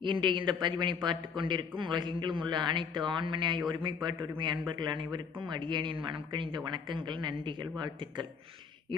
இன்று இந்த பதிவினை பார்த்து கொண்டிருக்கும் உலகெங்கிலும் உள்ள அனைத்து ஆண்மனையாய் ஒருமைப்பாட்டுரிமை அன்பர்கள் அனைவருக்கும் அடியேனின் மனம் கணிந்த வணக்கங்கள் நன்றிகள் வாழ்த்துக்கள்.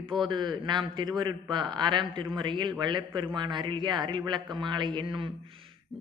இப்போது நாம் திருவருட்பா ஆறாம் திருமுறையில் வள்ளற்பெருமான் அருளிய அருள் விளக்க மாலை என்னும்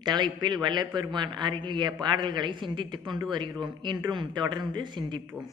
தலைப்பில் வள்ளற்பெருமான் அருளிய பாடல்களை சிந்தித்து கொண்டு வருகிறோம். இன்றும் தொடர்ந்து சிந்திப்போம்.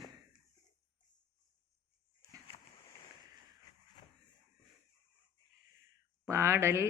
பாடல்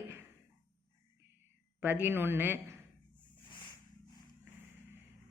பதினொன்று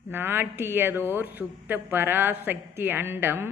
நாட்டியதோர் சுத்த பராசக்தி அண்டம்.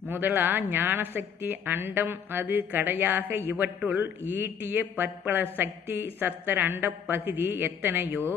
முதலா ஞானசக்தி அண்டம் அது கடையாக இவற்றுள் ஈட்டிய பற்பல சக்தி சத்தர் அண்டப் பகுதி எத்தனையோ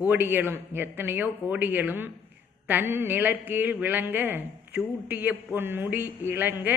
கோடிகளும் எத்தனையோ கோடிகளும் தன் நிலக்கீழ் விளங்க சூட்டிய பொன்முடி இளங்க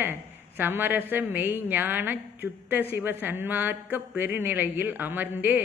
சமரச மெய் ஞான சுத்த சிவ சன்மார்க்க பெருநிலையில் அமர்ந்தே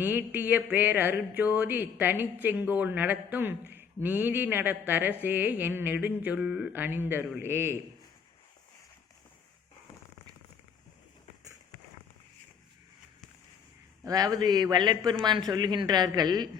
நீட்டிய பேர் அருட்ஜோதி தனிச்செங்கோல் நடத்தும் நீதி நடத்தரசே என் நெடுஞ்சொல் அணிந்தருளே. அதாவது வல்லற்பெருமான் சொல்கின்றார்கள்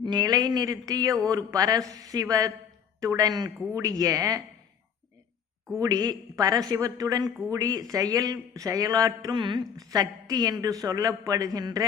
நிலைநிறுத்திய ஒரு பரசிவத்துடன் கூடிய கூடி பரசிவத்துடன் கூடி செயல் செயலாற்றும் சக்தி என்று சொல்லப்படுகின்ற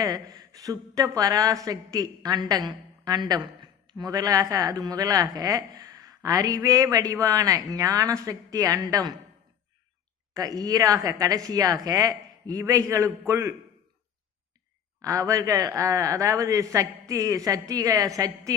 சுத்த பராசக்தி அண்டங் அண்டம். முதலாக அது முதலாக அறிவே வடிவான ஞானசக்தி அண்டம். க ஈராக கடைசியாக இவைகளுக்குள் அவர்கள் அதாவது சக்தி சக்திக சக்தி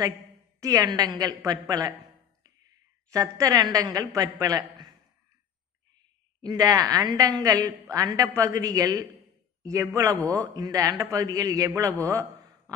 சக்தி அண்டங்கள் பற்பல. சத்தர் அண்டங்கள் பற்பல. இந்த அண்டங்கள் அண்டப்பகுதிகள் எவ்வளவோ இந்த அண்டப்பகுதிகள் எவ்வளவோ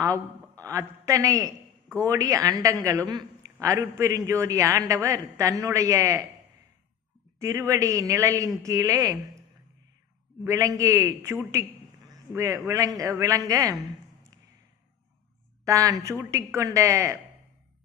அவ் அத்தனை கோடி அண்டங்களும் அருட்பெருஞ்சோதி ஆண்டவர் தன்னுடைய திருவடி நிழலின் கீழே விளங்கி சூட்டி விளங்க விளங்க தான் சூட்டிக்கொண்ட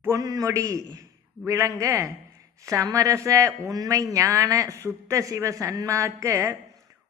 பொன்மொடி விளங்க சமரச உண்மை ஞான சுத்த சிவ சன்மார்க்க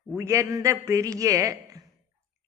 உயர்ந்த பெரிய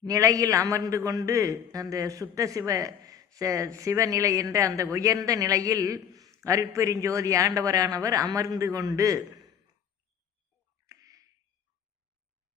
நிலையில் அமர்ந்து கொண்டு அந்த சுத்த சிவ ச சிவநிலை என்ற அந்த உயர்ந்த நிலையில் அருட்பெருஞ்சோதி ஆண்டவரானவர் அமர்ந்து கொண்டு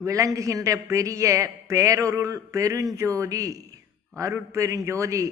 விளங்குகின்ற பெரிய பேரொருள் பெருஞ்சோதி அருட்பெருஞ்சோதி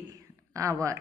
ஆவார்.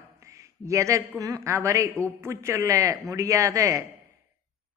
எதற்கும் அவரை ஒப்புச் சொல்ல முடியாத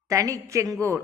தனிச்செங்கோல்.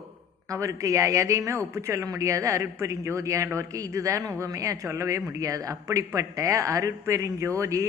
அவருக்கு எதையுமே ஒப்பு சொல்ல முடியாது. அருட்பெருஞ்சோதி ஆண்டவருக்கு இதுதான் உவமையாக சொல்லவே முடியாது. அப்படிப்பட்ட அருட்பெருஞ்சோதி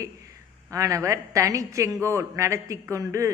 ஆனவர் தனிச்செங்கோல் நடத்தி கொண்டு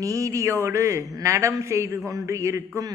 நீதியோடு நடம் செய்து கொண்டு இருக்கும்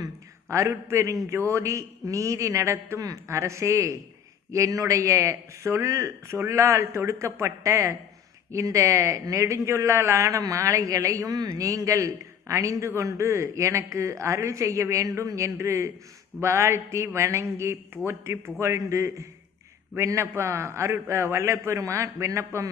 அருட்பெருஞ்சோதி நீதி நடத்தும் அரசே. என்னுடைய சொல் சொல்லால் தொடுக்கப்பட்ட இந்த நெடுஞ்சொல்லால் ஆன மாலைகளையும் நீங்கள் அணிந்து கொண்டு எனக்கு அருள் செய்ய வேண்டும் என்று வாழ்த்தி வணங்கி போற்றி புகழ்ந்து விண்ணப்பம் அருள் வல்லப்பெருமான் விண்ணப்பம்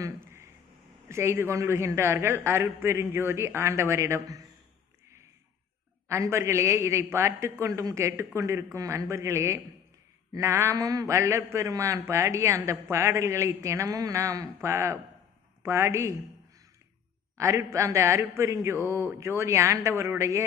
செய்து கொள்ளுகின்றார்கள் அருட்பெருஞ்சோதி ஆண்டவரிடம். அன்பர்களே இதை பார்த்து கொண்டும் கேட்டுக்கொண்டிருக்கும் அன்பர்களே நாமும் வல்லற்பெருமான் பாடிய அந்த பாடல்களை தினமும் நாம் பா பாடி அருட் அந்த அருட்பெருஞ்சோ ஜோதி ஆண்டவருடைய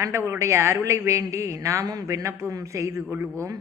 ஆண்டவருடைய அருளை வேண்டி நாமும் விண்ணப்பம் செய்து கொள்வோம்.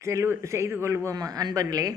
செலு செய்து கொள்வோம் அன்பர்களே.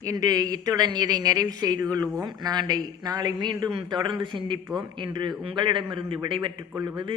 இன்று இத்துடன் இதை நிறைவு செய்து கொள்வோம். நாளை நாளை மீண்டும் தொடர்ந்து சிந்திப்போம். என்று உங்களிடமிருந்து விடைபெற்றுக் கொள்வது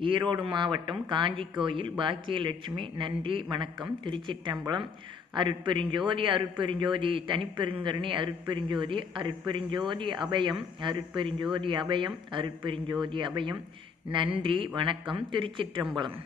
ஈரோடு மாவட்டம் காஞ்சி கோயில் பாக்கியலட்சுமி. நன்றி வணக்கம். திருச்சிற்றம்பலம் அருட்பெருஞ்சோதி அருட்பெருஞ்சோதி தனிப்பெருங்கரணி அருட்பெருஞ்சோதி அருட்பெருஞ்சோதி அபயம் அருட்பெருஞ்சோதி அபயம் அருட்பெருஞ்சோதி அபயம். நன்றி வணக்கம் திருச்சிற்றம்பலம்.